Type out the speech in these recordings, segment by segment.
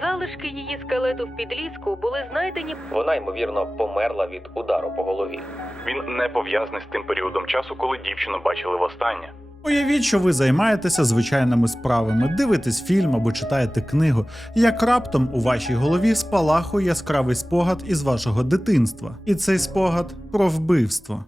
Залишки її скелету в підліску були знайдені Вона ймовірно померла від удару по голові. Він не пов'язаний з тим періодом часу, коли дівчину бачили востаннє. Уявіть, що ви займаєтеся звичайними справами, дивитесь фільм або читаєте книгу, як раптом у вашій голові спалахує яскравий спогад із вашого дитинства. І цей спогад про вбивство.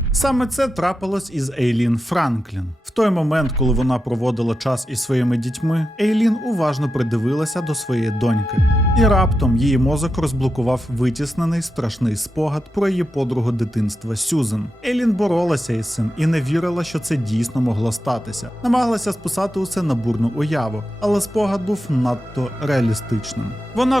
Саме це трапилось із Ейлін Франклін. В той момент, коли вона проводила час із своїми дітьми, Ейлін уважно придивилася до своєї доньки. І раптом її мозок розблокував витіснений страшний спогад про її подругу дитинства Сюзен. Ейлін боролася із цим і не вірила, що це дійсно могло статися. Намагалася списати усе на бурну уяву, але спогад був надто реалістичним. Вона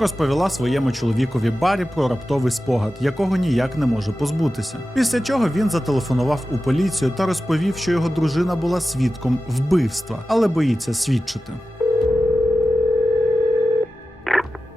розповіла своєму чоловікові Барі про раптовий спогад, якого ніяк не може позбутися. Після чого він зателефонував у поліцію та розповів, що його дружина була свідком вбивства, але боїться свідчити.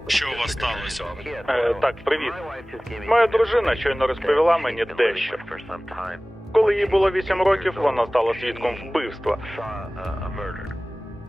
Що у вас сталося? Е, так, привіт. Моя дружина щойно розповіла мені дещо. Коли їй було 8 років, вона стала свідком вбивства.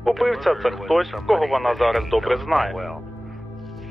Убивця це хтось, кого вона зараз добре знає.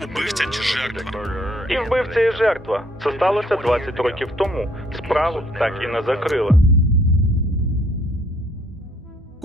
Убивця чи жертва? І вбивця і жертва. Це сталося 20 років тому. Справу так і не закрили.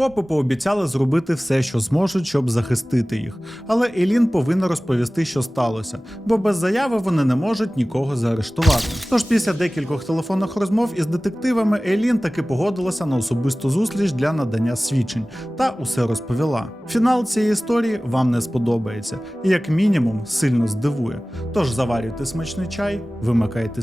Копи пообіцяли зробити все, що зможуть, щоб захистити їх. Але Елін повинна розповісти, що сталося, бо без заяви вони не можуть нікого заарештувати. Тож після декількох телефонних розмов із детективами Елін таки погодилася на особисту зустріч для надання свідчень та усе розповіла. Фінал цієї історії вам не сподобається, і як мінімум сильно здивує. Тож заварюйте смачний чай, вимикайте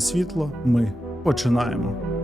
світло. Ми починаємо.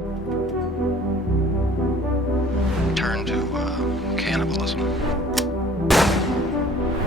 cannibalism.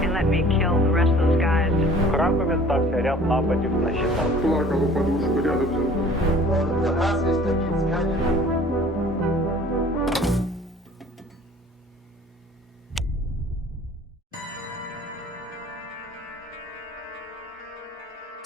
and let me kill the rest of those guys. В Кракові стався ряд нападів на щитах. плакал у подушку рядом со мной.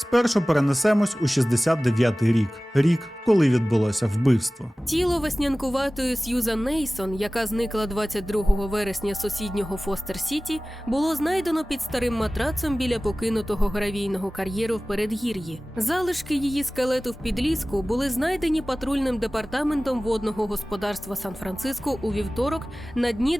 Спершу перенесемось у 69-й рік, рік, коли відбулося вбивство. тіло веснянкуватої Сьюзан Нейсон, яка зникла 22 вересня сусіднього Фостер Сіті, було знайдено під старим матрацом біля покинутого гравійного кар'єру в передгір'ї. Залишки її скелету в підліску були знайдені патрульним департаментом водного господарства Сан-Франциско у вівторок на дні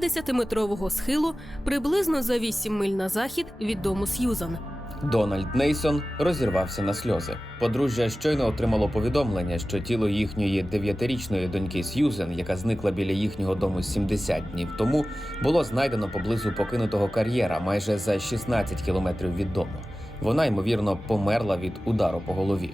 10-метрового схилу, приблизно за 8 миль на захід від дому Сьюзан. Дональд Нейсон розірвався на сльози. Подружжя щойно отримало повідомлення, що тіло їхньої дев'ятирічної доньки Сьюзен, яка зникла біля їхнього дому 70 днів тому, було знайдено поблизу покинутого кар'єра майже за 16 кілометрів від дому. Вона ймовірно померла від удару по голові.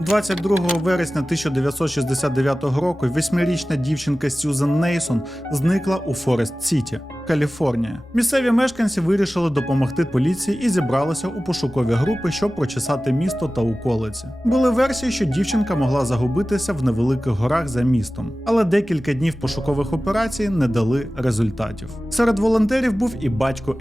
22 вересня 1969 року восьмирічна дівчинка Сьюзен Нейсон зникла у Форест Сіті, Каліфорнія. Місцеві мешканці вирішили допомогти поліції і зібралися у пошукові групи, щоб прочесати місто та околиці. Були версії, що дівчинка могла загубитися в невеликих горах за містом, але декілька днів пошукових операцій не дали результатів. Серед волонтерів був і батько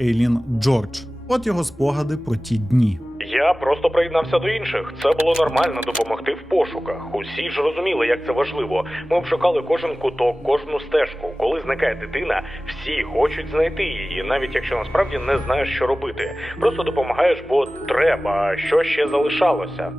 Ейлін Джордж. От його спогади про ті дні. Я просто приєднався до інших. Це було нормально допомогти в пошуках. Усі ж розуміли, як це важливо. Ми обшукали кожен куток, кожну стежку. Коли зникає дитина, всі хочуть знайти її, навіть якщо насправді не знаєш, що робити. Просто допомагаєш, бо треба. Що ще залишалося?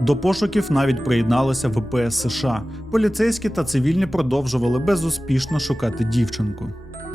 До пошуків навіть приєдналися ВПС США. Поліцейські та цивільні продовжували безуспішно шукати дівчинку.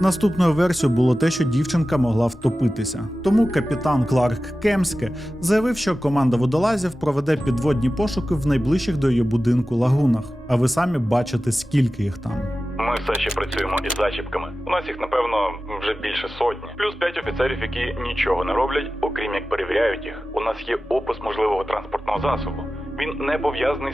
Наступною версією було те, що дівчинка могла втопитися. Тому капітан Кларк Кемське заявив, що команда водолазів проведе підводні пошуки в найближчих до її будинку лагунах. А ви самі бачите, скільки їх там. Ми все ще працюємо із зачіпками. У нас їх напевно вже більше сотні. Плюс п'ять офіцерів, які нічого не роблять, окрім як перевіряють їх. У нас є опис можливого транспортного засобу. Він не пов'язаний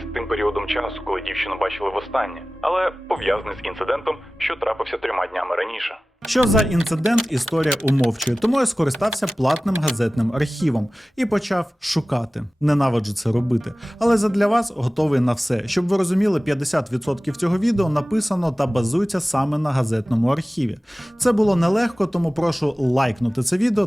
з тим періодом часу, коли дівчину бачили востаннє, але пов'язаний з інцидентом, що трапився трьома днями раніше. Що за інцидент історія умовчує, тому я скористався платним газетним архівом і почав шукати. Ненавиджу це робити. Але задля вас готовий на все. Щоб ви розуміли, 50% цього відео написано та базується саме на газетному архіві. Це було нелегко, тому прошу лайкнути це відео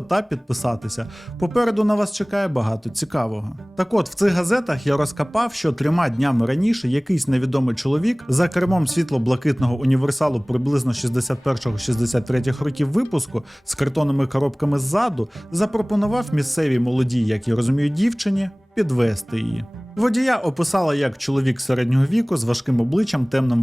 та підписатися. Попереду на вас чекає багато цікавого. Так от в цих газетах я розкопав, що трьома днями раніше якийсь невідомий чоловік за кермом світло-блакитного універсалу приблизно 61-65 63-х років випуску з картонними коробками ззаду, запропонував місцевій молодій, як я розумію, дівчині підвести її. Водія описала як чоловік середнього віку з важким обличчям, темним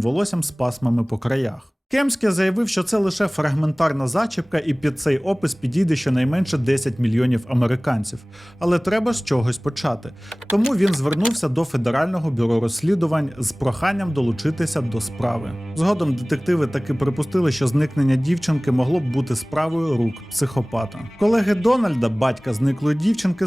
волоссям з пасмами по краях. Кемське заявив, що це лише фрагментарна зачіпка, і під цей опис підійде щонайменше 10 мільйонів американців. Але треба з чогось почати. Тому він звернувся до Федерального бюро розслідувань з проханням долучитися до справи. Згодом детективи таки припустили, що зникнення дівчинки могло б бути справою рук психопата. Колеги Дональда, батька зниклої дівчинки,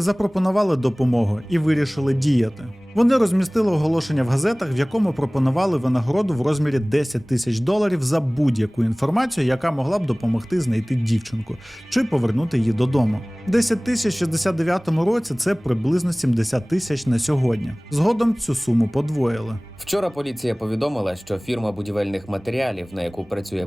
запропонували допомогу і вирішили діяти. Вони розмістили оголошення в газетах, в якому пропонували винагороду в розмірі 10 тисяч доларів за будь-яку інформацію, яка могла б допомогти знайти дівчинку чи повернути її додому. 10 тисяч в 69 році це приблизно 70 тисяч на сьогодні. Згодом цю суму подвоїли. Вчора поліція повідомила, що фірма будівельних матеріалів, на яку працює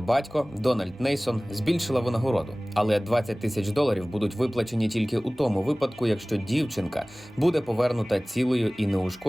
батько, Дональд Нейсон, збільшила винагороду, але 20 тисяч доларів будуть виплачені тільки у тому випадку, якщо дівчинка буде повернута цілою і неушкодженою.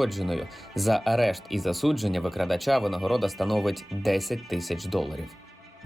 За арешт і засудження викрадача винагорода становить 10 тисяч доларів.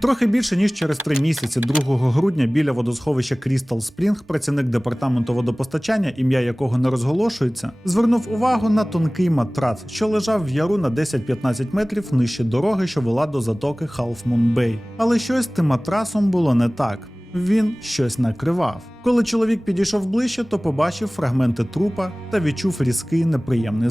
Трохи більше ніж через три місяці, 2 грудня, біля водосховища Крістал Спрінг, працівник департаменту водопостачання, ім'я якого не розголошується, звернув увагу на тонкий матрац, що лежав в яру на 10-15 метрів нижче дороги, що вела до затоки Half Moon. Але щось з тим матрасом було не так. Він щось накривав. Коли чоловік підійшов ближче, то побачив фрагменти трупа та відчув різкий неприємний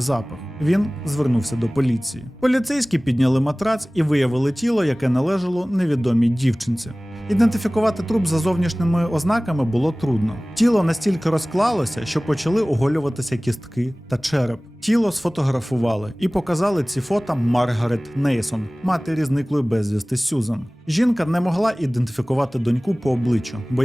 запах. Він звернувся до поліції. Поліцейські підняли матрац і виявили тіло, яке належало невідомій дівчинці. Ідентифікувати труп за зовнішніми ознаками було трудно. Тіло настільки розклалося, що почали оголюватися кістки та череп. Тіло сфотографували і показали ці фото Маргарет Нейсон, матері зниклої безвісти Сюзан. Жінка не могла ідентифікувати доньку по обличчю, бо,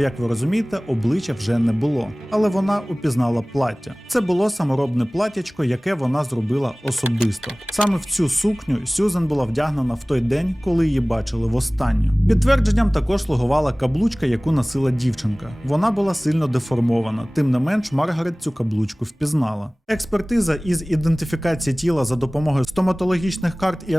як ви розумієте, обличчя вже не було. Але вона упізнала плаття. Це було саморобне платтячко, яке вона зробила особисто. Саме в цю сукню Сюзан була вдягнена в той день, коли її бачили востаннє. Підтвердженням також слугувала каблучка, яку носила дівчинка. Вона була сильно деформована. Тим не менш, Маргарет цю каблучку впізнала. Експертиза із ідентифікації тіла за допомогою стоматологічних карт і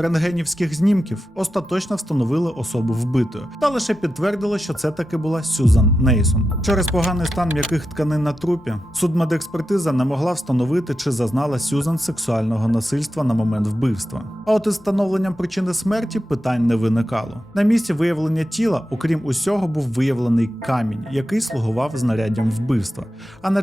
рентгенівських знімків остаточно встановили особу вбитою, та лише підтвердили, що це таки була Сюзан Нейсон. Через поганий стан м'яких тканин на трупі судмедекспертиза не могла встановити, чи зазнала Сюзан сексуального насильства на момент вбивства. А от із встановленням причини смерті питань не виникало. На місці виявлення тіла, окрім усього, був виявлений камінь, який слугував знаряддям вбивства. А на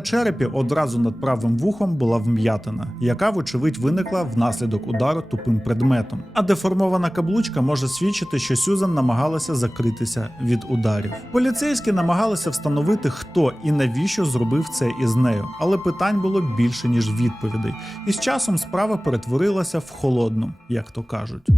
черепі одразу над правим вухом була вм'ятина, яка, вочевидь, виникла внаслідок удару тупим предметом. А деформована каблучка може свідчити, що Сюзан намагалася закритися від ударів. Поліцейські намагалися встановити, хто і навіщо зробив це із нею, але питань було більше ніж відповідей. І з часом справа перетворилася в холодну, як то кажуть.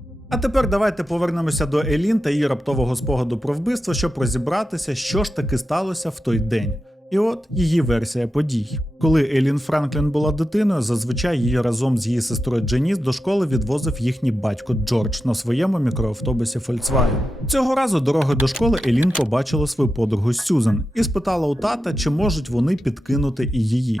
А тепер давайте повернемося до Елін та її раптового спогаду про вбивство, щоб розібратися, що ж таки сталося в той день. І от її версія подій. Коли Елін Франклін була дитиною, зазвичай її разом з її сестрою Дженіс до школи відвозив їхній батько Джордж на своєму мікроавтобусі Volkswagen. Цього разу дорогою до школи Елін побачила свою подругу Сюзан і спитала у тата, чи можуть вони підкинути і її.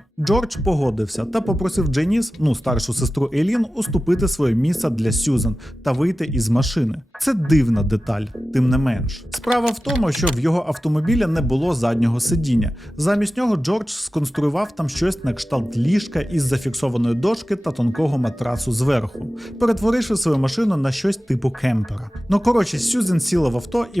Джордж погодився та попросив Дженіс, ну старшу сестру Елін, уступити своє місце для Сюзан та вийти із машини. Це дивна деталь, тим не менш. Справа в тому, що в його автомобіля не було заднього сидіння. Замість нього Джордж сконструював там щось на кшталт ліжка із зафіксованої дошки та тонкого матрасу зверху, перетворивши свою машину на щось типу кемпера. Ну коротше, Сюзен сіла в авто і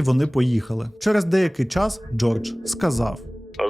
вони поїхали. Через деякий час Джордж сказав.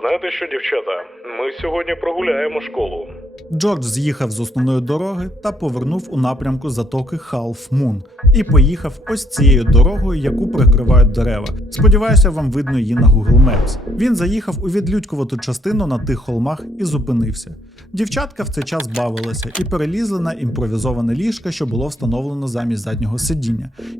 Знаєте що, дівчата? Ми сьогодні прогуляємо школу. Джордж з'їхав з основної дороги та повернув у напрямку затоки Half Moon і поїхав ось цією дорогою, яку прикривають дерева. Сподіваюся, вам видно її на Google Maps. Він заїхав у відлюдькувату частину на тих холмах і зупинився. Дівчатка в цей час бавилися і перелізли на імпровізоване ліжко, що було встановлено замість заднього сидіння,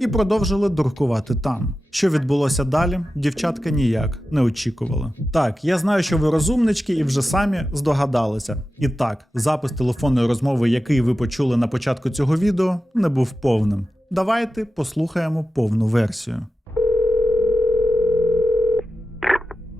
і продовжили дуркувати там. Що відбулося далі, дівчатка ніяк не очікували. Так, я знаю, що ви розумнички і вже самі здогадалися. І так, запис телефонної розмови, який ви почули на початку цього відео, не був повним. Давайте послухаємо повну версію.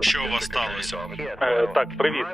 Що у вас сталося? Е, так, привіт.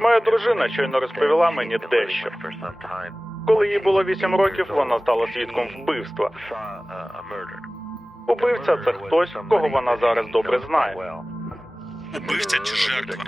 Моя дружина щойно розповіла мені дещо. Коли їй було 8 років, вона стала свідком вбивства. Убивця це хтось, кого вона зараз добре знає. Убивця чи жертва?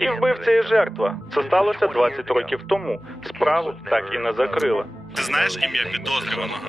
І вбивця і жертва. Це сталося 20 років тому. Справу так і не закрили. Ти знаєш ім'я підозрюваного?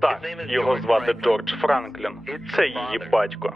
Так, його звати Джордж Франклін. Це її батько.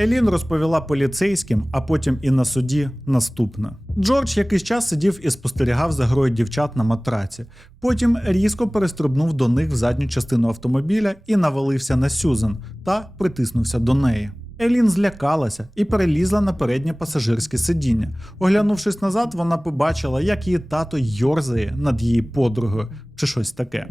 Елін розповіла поліцейським, а потім і на суді наступне. Джордж якийсь час сидів і спостерігав за грою дівчат на матраці. Потім різко перестрибнув до них в задню частину автомобіля і навалився на Сюзан та притиснувся до неї. Елін злякалася і перелізла на переднє пасажирське сидіння. Оглянувшись назад, вона побачила, як її тато йорзає над її подругою чи щось таке.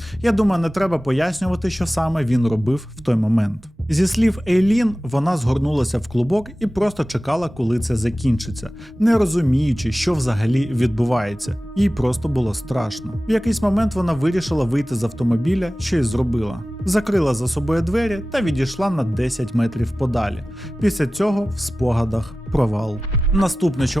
Я думаю, не треба пояснювати, що саме він робив в той момент. Зі слів Ейлін, вона згорнулася в клубок і просто чекала, коли це закінчиться, не розуміючи, що взагалі відбувається. Їй просто було страшно. В якийсь момент вона вирішила вийти з автомобіля, що й зробила. Закрила за собою двері та відійшла на 10 метрів подалі. Після цього в спогадах провал. Наступне, що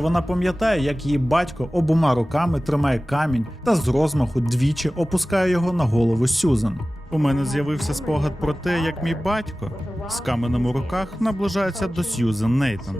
вона пам'ятає, як її батько обома руками тримає камінь та з розмаху двічі опускає його на голову Сюзан. У мене з'явився спогад про те, як мій батько з каменем у руках наближається до Сьюзен Нейтон.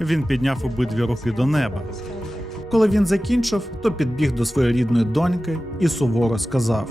Він підняв обидві руки до неба. Коли він закінчив, то підбіг до своєї рідної доньки і суворо сказав: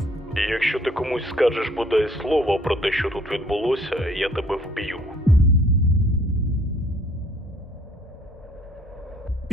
якщо ти комусь скажеш бодай слово про те, що тут відбулося, я тебе вб'ю.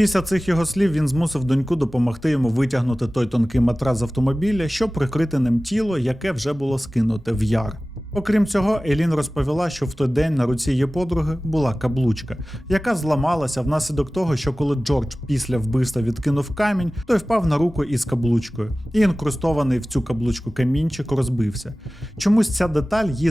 Після цих його слів він змусив доньку допомогти йому витягнути той тонкий матрас з автомобіля, щоб прикрити ним тіло, яке вже було скинуте в яр. Окрім цього, Елін розповіла, що в той день на руці її подруги була каблучка, яка зламалася внаслідок того, що коли Джордж після вбивства відкинув камінь, той впав на руку із каблучкою, і інкрустований в цю каблучку камінчик розбився. Чомусь ця деталь їй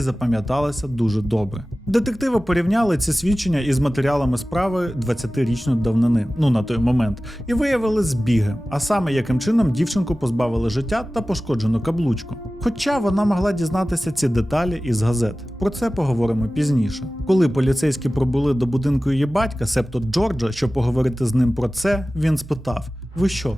запам'яталася дуже добре. Детективи порівняли ці свідчення із матеріалами справи 20-річної давнини, ну на той момент, і виявили збіги, а саме яким чином дівчинку позбавили життя та пошкоджену каблучку. Хоча вона могла дізнатися ці деталі із газет. Про це поговоримо пізніше. Коли поліцейські пробули до будинку її батька, септо Джорджа, щоб поговорити з ним про це, він спитав: Ви що,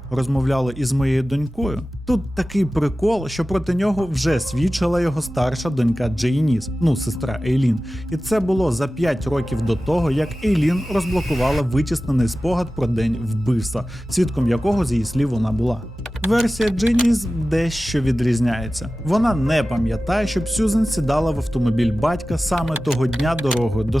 розмовляли із моєю донькою? Тут такий прикол, що проти нього вже свідчила його старша донька Джейніс, ну сестра Ейлін. І це було за 5 років до того, як Ейлін розблокувала витіснений спогад про день вбивства, свідком якого з її слів вона була. Версія Джейніс дещо відрізняється. Вона не пам'ятає, щоб Сюзен сідала в автомобіль батька саме того дня дорогою до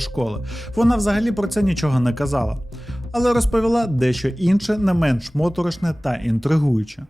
школи. Вона взагалі про це нічого не казала, але розповіла дещо інше, не менш моторошне та інтригуюче.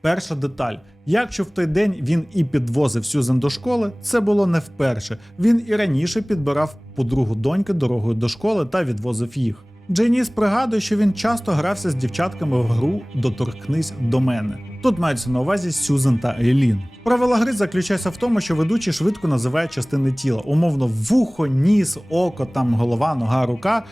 Перша деталь. Якщо в той день він і підвозив Сюзен до школи, це було не вперше. Він і раніше підбирав подругу доньки дорогою до школи та відвозив їх. Джейніс пригадує, що він часто грався з дівчатками в гру Доторкнись до мене. Тут мається на увазі Сюзен та Ейлін. Правила гри заключаються в тому, що ведучий швидко називає частини тіла, умовно вухо, ніс, око, там голова, нога, рука.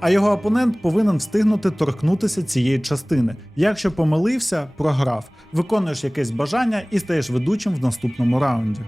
А його опонент повинен встигнути торкнутися цієї частини. Якщо помилився, програв, виконуєш якесь бажання і стаєш ведучим в наступному раунді.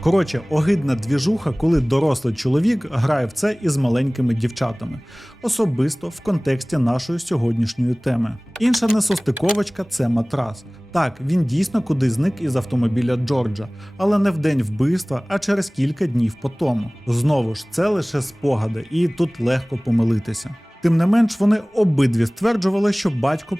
Коротше, огидна двіжуха, коли дорослий чоловік грає в це із маленькими дівчатами, особисто в контексті нашої сьогоднішньої теми. Інша несостиковочка це матрас. Так, він дійсно куди зник із автомобіля Джорджа, але не в день вбивства, а через кілька днів по тому. Знову ж, це лише спогади, і тут легко помилитися. Тим не менш, вони обидві стверджували, що батько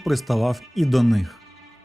приставав і до них.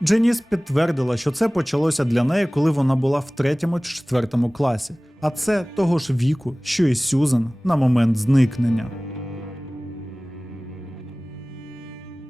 Дженіс підтвердила, що це почалося для неї, коли вона була в третьому чи четвертому класі, а це того ж віку, що і Сюзан на момент зникнення.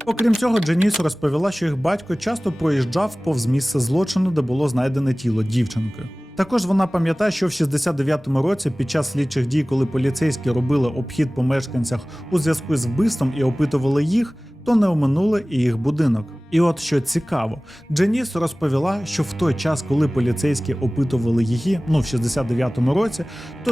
Окрім цього, Дженіс розповіла, що їх батько часто проїжджав повз місце злочину, де було знайдене тіло дівчинки. Також вона пам'ятає, що в 69-му році, під час слідчих дій, коли поліцейські робили обхід по мешканцях у зв'язку з вбивством і опитували їх, то не оминули і їх будинок. І от що цікаво, Дженіс розповіла, що в той час, коли поліцейські опитували її, ну в 69-му році, то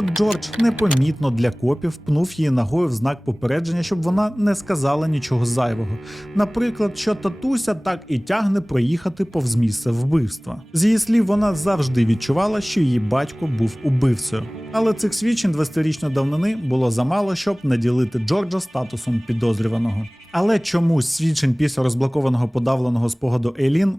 Джордж непомітно для копів пнув її ногою в знак попередження, щоб вона не сказала нічого зайвого. Наприклад, що татуся так і тягне проїхати повз місце вбивства. З її слів, вона завжди відчувала, що її батько був убивцею. Але цих свідчень 20-річної давнини було замало, щоб наділити Джорджа статусом підозрюваного. Але чомусь свідчень після розблокованого подавленого спогаду Ейлін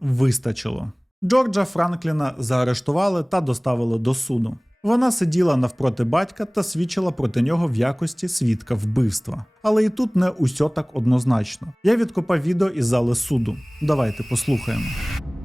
вистачило. Джорджа Франкліна заарештували та доставили до суду. Вона сиділа навпроти батька та свідчила проти нього в якості свідка вбивства. Але і тут не усьо так однозначно. Я відкопав відео із зали суду. Давайте послухаємо.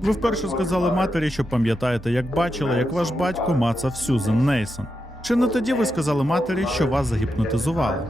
Ви вперше сказали матері, що пам'ятаєте, як бачили, як ваш батько мацав Сюзен Нейсон. Чи не тоді ви сказали матері, що вас загіпнотизували?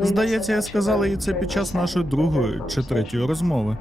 Здається, я сказала їй це під час нашої другої чи третьої розмови.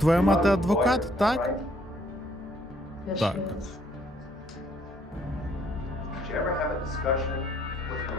Твоя мати адвокат, так? Так.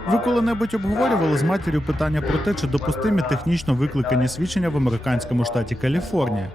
Ви коли-небудь обговорювали з матір'ю питання про те, чи допустимі технічно викликані свідчення в американському штаті Каліфорнія?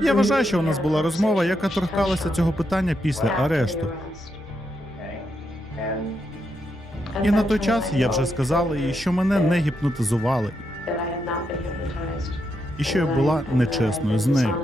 Я вважаю, що у нас була розмова, яка торкалася цього питання після арешту. І на той час я вже сказала їй, що мене не гіпнотизували, і що я була нечесною з нею.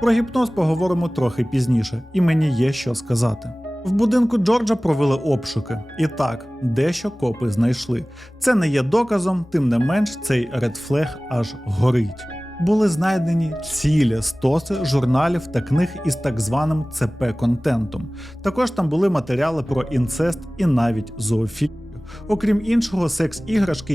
Про гіпноз поговоримо трохи пізніше, і мені є що сказати. В будинку Джорджа провели обшуки, і так, дещо копи знайшли. Це не є доказом, тим не менш, цей редфлег аж горить. Були знайдені цілі стоси журналів та книг із так званим ЦП контентом. Також там були матеріали про інцест і навіть зоофілію. Окрім іншого, секс-іграшки,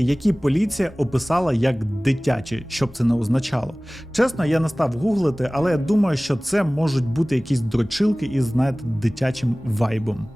які поліція описала як дитячі, щоб це не означало. Чесно, я не став гуглити, але я думаю, що це можуть бути якісь дрочилки із знаєте, дитячим вайбом.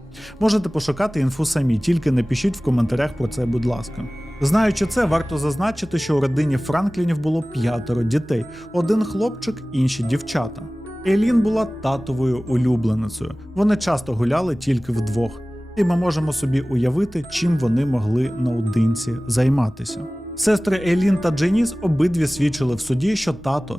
Можете пошукати інфу самі, тільки не пишіть в коментарях про це, будь ласка. Знаючи це, варто зазначити, що у родині Франклінів було п'ятеро дітей: один хлопчик, інші дівчата. Елін була татовою улюбленицею. Вони часто гуляли тільки вдвох, і ми можемо собі уявити, чим вони могли наодинці займатися. Сестри Елін та Дженіс обидві свідчили в суді, що тато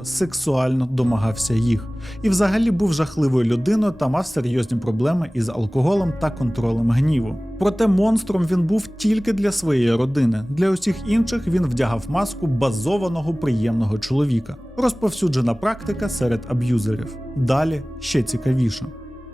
сексуально домагався їх, і взагалі був жахливою людиною та мав серйозні проблеми із алкоголем та контролем гніву. Проте монстром він був тільки для своєї родини. Для усіх інших він вдягав маску базованого приємного чоловіка. Розповсюджена практика серед аб'юзерів. Далі ще цікавіше.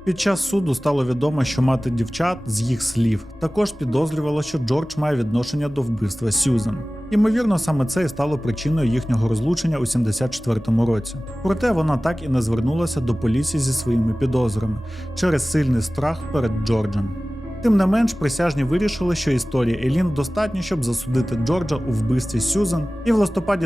Під час суду стало відомо, що мати дівчат з їх слів також підозрювала, що Джордж має відношення до вбивства Сюзен. Ймовірно, саме це і стало причиною їхнього розлучення у 74-му році. Проте вона так і не звернулася до поліції зі своїми підозрами через сильний страх перед Джорджем. Тим не менш, присяжні вирішили, що історія Елін достатньо, щоб засудити Джорджа у вбивстві Сюзан, і в листопаді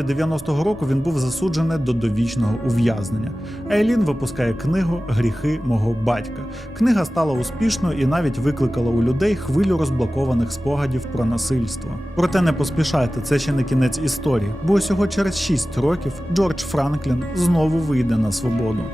90-го року він був засуджений до довічного ув'язнення. А Елін випускає книгу Гріхи мого батька. Книга стала успішною і навіть викликала у людей хвилю розблокованих спогадів про насильство. Проте не поспішайте, це ще не кінець історії, бо усього через 6 років Джордж Франклін знову вийде на свободу.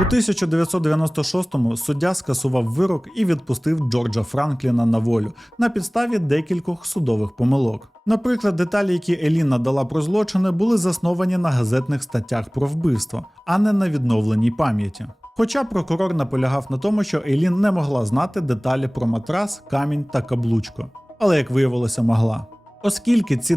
У 1996-му суддя скасував вирок і відпустив Джорджа Франкліна на волю на підставі декількох судових помилок. Наприклад, деталі, які Елін надала про злочини, були засновані на газетних статтях про вбивство, а не на відновленій пам'яті. Хоча прокурор наполягав на тому, що Елін не могла знати деталі про матрас, камінь та каблучко, але як виявилося, могла. Оскільки ці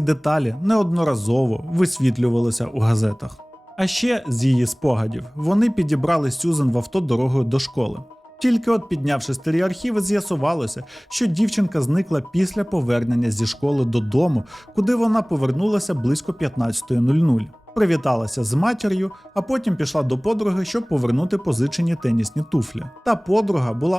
деталі неодноразово висвітлювалися у газетах. А ще з її спогадів вони підібрали Сюзан в авто дорогою до школи. Тільки от піднявши старі архіви, з'ясувалося, що дівчинка зникла після повернення зі школи додому, куди вона повернулася близько 15.00. Привіталася з матір'ю, а потім пішла до подруги, щоб повернути позичені тенісні туфлі. Та подруга була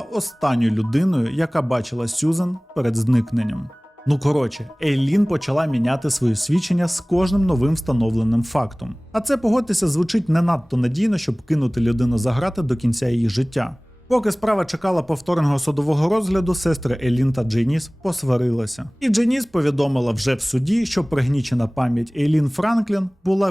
останньою людиною, яка бачила Сюзан перед зникненням. Ну коротше, Ейлін почала міняти свої свідчення з кожним новим встановленим фактом. А це погодьтеся звучить не надто надійно, щоб кинути людину за грати до кінця її життя. Поки справа чекала повторного судового розгляду, сестри Елін та Дженіс посварилися. І Дженіс повідомила вже в суді, що пригнічена пам'ять Ейлін Франклін була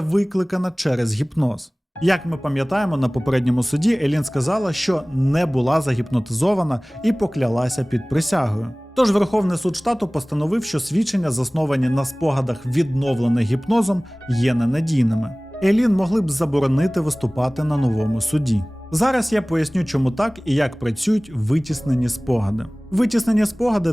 викликана через гіпноз. Як ми пам'ятаємо, на попередньому суді Елін сказала, що не була загіпнотизована і поклялася під присягою. Тож Верховний суд штату постановив, що свідчення, засновані на спогадах, відновлених гіпнозом, є ненадійними. Елін могли б заборонити виступати на новому суді. Зараз я поясню, чому так і як працюють витіснені спогади. Витіснені спогади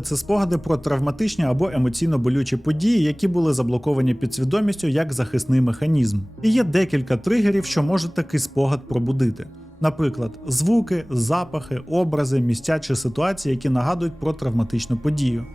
це спогади про травматичні або емоційно болючі події, які були заблоковані підсвідомістю як захисний механізм. І є декілька тригерів, що можуть такий спогад пробудити. Наприклад, звуки, запахи, образи, місця чи ситуації, які нагадують про травматичну подію.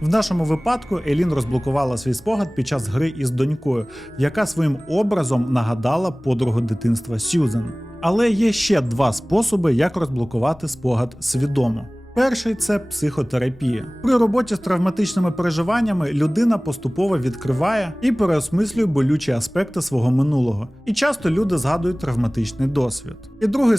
В нашому випадку Елін розблокувала свій спогад під час гри із донькою, яка своїм образом нагадала подругу дитинства Сюзен. Але є ще два способи, як розблокувати спогад свідомо. Перший це психотерапія. При роботі з травматичними переживаннями людина поступово відкриває і переосмислює болючі аспекти свого минулого. І часто люди згадують травматичний досвід. І другий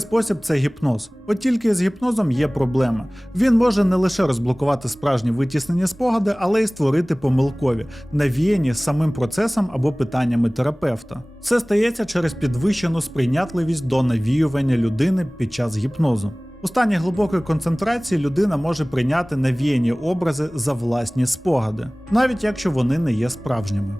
спосіб це гіпноз. От тільки з гіпнозом є проблема. Він може не лише розблокувати справжні витіснені спогади, але й створити помилкові, навіяні самим процесом або питаннями терапевта. Це стається через підвищену сприйнятливість до навіювання людини під час гіпнозу. У стані глибокої концентрації людина може прийняти навіяні образи за власні спогади, навіть якщо вони не є справжніми.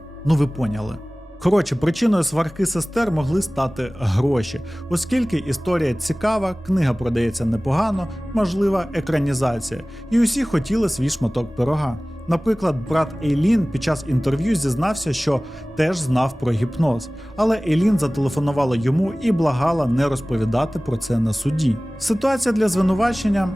Ну ви поняли. Коротше, причиною сварки сестер могли стати гроші, оскільки історія цікава, книга продається непогано, можлива екранізація, і усі хотіли свій шматок пирога. Наприклад, брат Ейлін під час інтерв'ю зізнався, що теж знав про гіпноз, але Ейлін зателефонувала йому і благала не розповідати про це на суді. Ситуація для звинувачення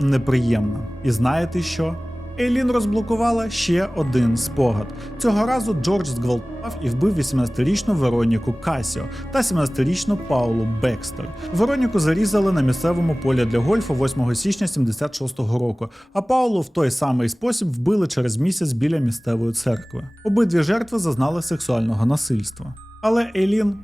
неприємна. І знаєте що? Ейлін розблокувала ще один спогад. Цього разу Джордж зґвалтував і вбив 18-річну Вероніку Касіо та 17-річну Паулу Бекстер. Вероніку зарізали на місцевому полі для гольфу 8 січня 76-го року, а Паулу в той самий спосіб вбили через місяць біля місцевої церкви. Обидві жертви зазнали сексуального насильства. Але Ейлін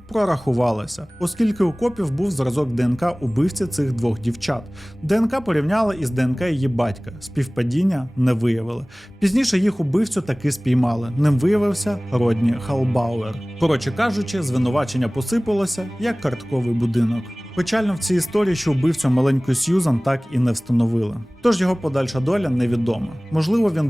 прорахувалася, оскільки у копів був зразок ДНК убивці цих двох дівчат. ДНК порівняли із ДНК її батька. Співпадіння не виявили. Пізніше їх убивцю таки спіймали. Ним виявився Родні Халбауер. Коротше кажучи, звинувачення посипалося як картковий будинок. Печально в цій історії, що вбивцю маленької Сьюзан так і не встановили. Тож його подальша доля невідома. Можливо, він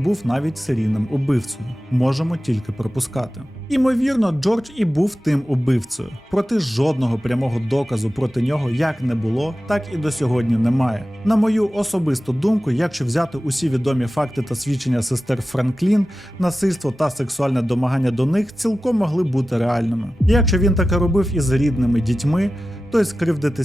був навіть серійним убивцею. Можемо тільки припускати. Імовірно, Джордж і був тим убивцею, проте жодного прямого доказу проти нього як не було, так і до сьогодні немає. На мою особисту думку, якщо взяти усі відомі факти та свідчення сестер Франклін, насильство та сексуальне домагання до них цілком могли бути реальними. Якщо він таке робив із рідними дітьми, то й скривдити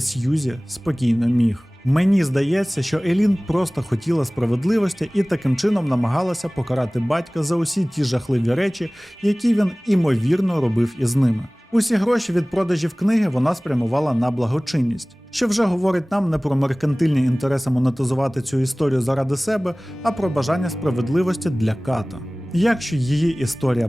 Сьюзі спокійно міг. Мені здається, що Елін просто хотіла справедливості і таким чином намагалася покарати батька за усі ті жахливі речі, які він імовірно робив із ними. Усі гроші від продажів книги вона спрямувала на благочинність, що вже говорить нам не про меркантильні інтереси монетизувати цю історію заради себе, а про бажання справедливості для ката. Якщо її історія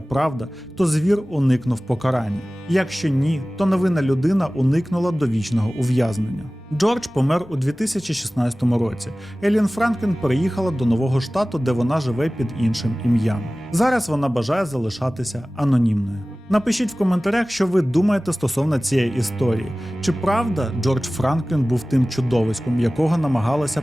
правда, то звір уникнув покарання. Якщо ні, то невинна людина уникнула довічного ув'язнення. Джордж помер у 2016 році. Елін Франклін переїхала до нового штату, де вона живе під іншим ім'ям. Зараз вона бажає залишатися анонімною. Напишіть в коментарях, що ви думаєте стосовно цієї історії. Чи правда Джордж Франклін був тим чудовиськом, якого намагалася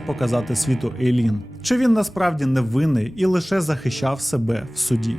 показати світу Ейлін? Чи він насправді невинний і лише захищав себе в суді?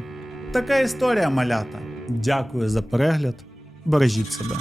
Така історія малята. Дякую за перегляд. Бережіть себе.